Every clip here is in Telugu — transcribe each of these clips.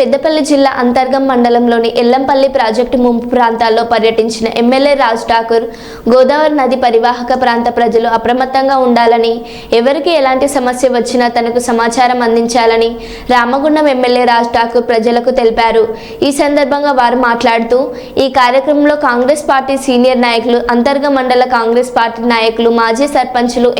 పెద్దపల్లి జిల్లా అంతర్గం మండలంలోని ఎల్లంపల్లి ప్రాజెక్టు ముంపు ప్రాంతాల్లో పర్యటించిన ఎమ్మెల్యే రాజ్ ఠాకూర్ గోదావరి నది పరివాహక ప్రాంత ప్రజలు అప్రమత్తంగా ఉండాలని ఎవరికి ఎలాంటి సమస్య వచ్చినా తనకు సమాచారం అందించాలని రామగుండం ఎమ్మెల్యే రాజ్ ఠాకూర్ ప్రజలకు తెలిపారు. ఈ సందర్భంగా వారు మాట్లాడుతూ ఈ కార్యక్రమంలో కాంగ్రెస్ పార్టీ సీనియర్ నాయకులు అంతర్గ మండల కాంగ్రెస్ పార్టీ నాయకులు మాజీ సర్పంచులు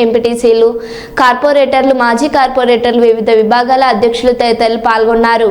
ఎంపీటీసీలు కార్పొరేటర్లు మాజీ కార్పొరేటర్లు వివిధ విభాగాల అధ్యక్షులు తదితరులు పాల్గొన్నారు.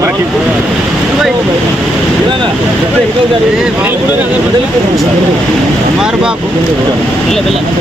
బాకీ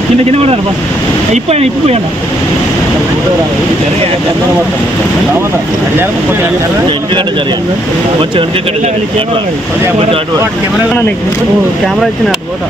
కింద కింద కూడా ఇప్పుడు పోయాను వెనుకగడ్డ జరిగింది వచ్చి వెనుకగడ్డ జరిగింది కెమెరా ఇచ్చిన ఫోటో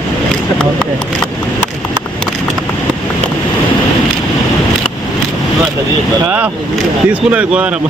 తీసుకున్నది గోదారమ్మ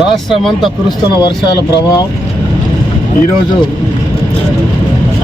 రాష్ట్రమంతా కురుస్తున్న వర్షాల ప్రభావం ఈరోజు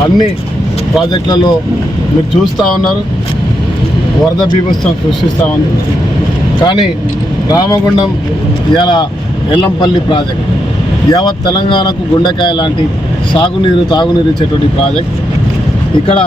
అన్ని ప్రాజెక్టులలో మీరు చూస్తూ ఉన్నారు. వరద బీభత్సం సృష్టిస్తూ ఉంది. కానీ రామగుండం ఇలా ఎల్లంపల్లి ప్రాజెక్ట్ యావత్ తెలంగాణకు గుండెకాయ లాంటి సాగునీరు తాగునీరు ఇచ్చేటువంటి ప్రాజెక్ట్. ఇక్కడ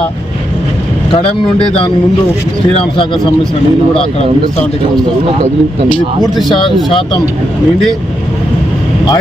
కడెం నుండి దాని ముందు శ్రీరామ్ సాగర్ సంబంధించిన నీళ్ళు కూడా అక్కడ విడుస్తూ ఉంటే ఇక్కడ ఇది పూర్తి శాతం నిండి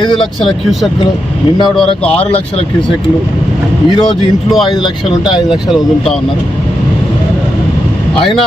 ఐదు లక్షల క్యూసెక్లు నిన్నటి వరకు ఆరు లక్షల క్యూసెక్లు. ఈరోజు ఇంట్లో ఐదు లక్షలు ఉంటే ఐదు లక్షలు వదులుతూ ఉన్నారు. అయినా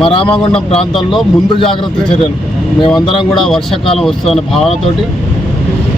మా రామగుండం ప్రాంతంలో ముందు జాగ్రత్త చర్యలు. మేమందరం కూడా వర్షాకాలం వస్తుందనే భావనతోటి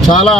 చాలా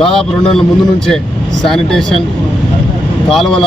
దాదాపు రెండు నెలల ముందు నుంచే శానిటేషన్ కాలువల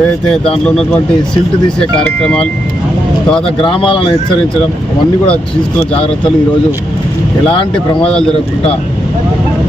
ఏదైతే దాంట్లో ఉన్నటువంటి సిల్ట్ తీసే కార్యక్రమాలు తర్వాత గ్రామాలను హెచ్చరించడం అవన్నీ కూడా తీసుకున్న జాగ్రత్తలు ఈరోజు ఎలాంటి ప్రమాదాలు జరగకుండా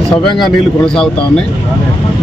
సవ్యంగా నీళ్ళు కొనసాగుతూ ఉన్నాయి.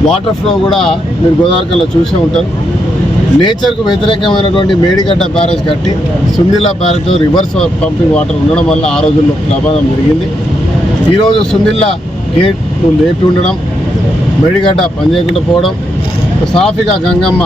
వాటర్ ఫ్లో కూడా మీరు గోదావరికల్లో చూసే ఉంటారు. నేచర్కు వ్యతిరేకమైనటువంటి మేడిగడ్డ బ్యారేజ్ కట్టి Sundilla barrage reverse pumping water ఉండడం వల్ల ఆ రోజుల్లో ప్రమాదం జరిగింది. ఈరోజు సుందిల్లా గేట్ లేపి ఉండడం మెడిగడ్డ పనిచేయకుండా పోవడం సాఫీగా గంగమ్మ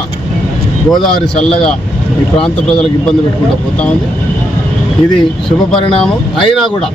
గోదావరి చల్లగా ఈ ప్రాంత ప్రజలకు ఇబ్బంది పెట్టుకుంటూ పోతా ఉంది. ఇది శుభ పరిణామం. అయినా కూడా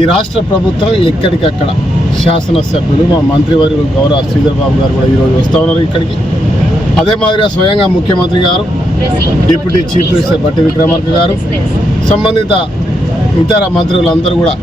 ఈ రాష్ట్ర ప్రభుత్వం ఎక్కడికక్కడ శాసనసభ్యులు మా మంత్రివర్యులు గౌరవ శ్రీధర్ బాబు గారు కూడా ఈరోజు వస్తూ ఉన్నారు ఇక్కడికి. అదే మాదిరిగా స్వయంగా ముఖ్యమంత్రి గారు డిప్యూటీ చీఫ్ మినిస్టర్ బట్టి విక్రమార్క గారు సంబంధిత ఇతర మంత్రులందరూ కూడా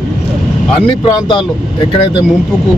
అన్ని ప్రాంతాల్లో ఎక్కడైతే ముంపుకు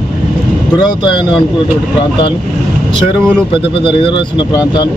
గురవుతాయని అనుకున్నటువంటి ప్రాంతాలు చెరువులు పెద్ద పెద్ద రిజర్వేషన్ ప్రాంతాలు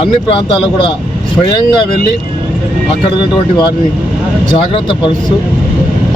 అన్ని ప్రాంతాల్లో కూడా స్వయంగా వెళ్ళి అక్కడ ఉన్నటువంటి వారిని జాగ్రత్త పరుస్తూ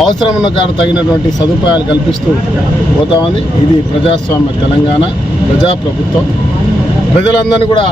అవసరం ఉన్న కారు తగినటువంటి సదుపాయాలు కల్పిస్తూ పోతామని ఇది ప్రజాస్వామ్య తెలంగాణ ప్రజాప్రభుత్వం. ప్రజలందరినీ కూడా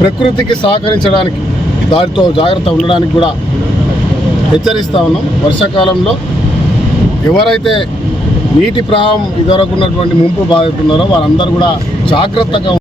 ప్రకృతికి సహకరించడానికి దారితో జాగ్రత్త ఉండడానికి కూడా హెచ్చరిస్తా ఉన్నాం. వర్షాకాలంలో ఎవరైతే నీటి ప్రావం ఇదివరకు ఉన్నటువంటి ముంపు బాగుతున్నారో వారందరూ కూడా జాగ్రత్తగా